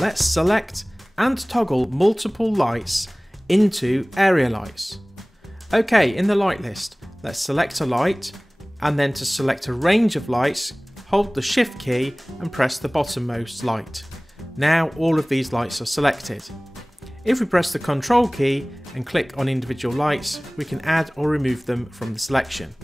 let's select and toggle multiple lights into area lights. Okay, in the light list, let's select a light and then to select a range of lights, hold the shift key and press the bottommost light. Now all of these lights are selected. If we press the control key and click on individual lights, we can add or remove them from the selection.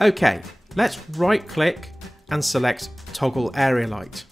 Okay, let's right click and select toggle area light.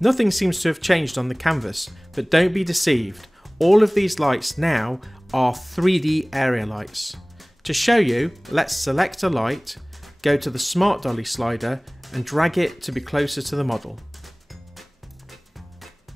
Nothing seems to have changed on the canvas, but don't be deceived. All of these lights now are 3D area lights. To show you, let's select a light, go to the Smart Dolly slider and drag it to be closer to the model.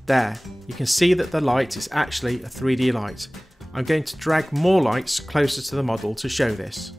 There, you can see that the light is actually a 3D light. I'm going to drag more lights closer to the model to show this.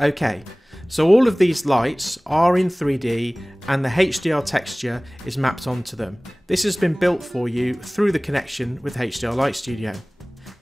Okay, so all of these lights are in 3D and the HDR texture is mapped onto them. This has been built for you through the connection with HDR Light Studio.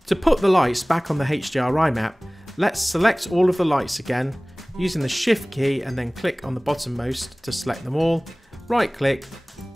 To put the lights back on the HDRI map, let's select all of the lights again using the shift key and then click on the bottommost to select them all, right click,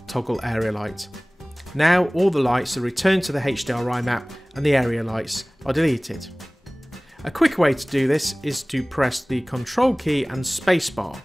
toggle area light. Now all the lights are returned to the HDRI map and the area lights are deleted. A quick way to do this is to press the control key and spacebar.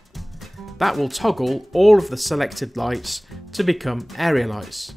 That will toggle all of the selected lights to become area lights.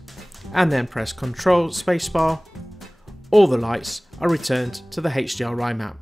And then press control spacebar. All the lights are returned to the HDRI map.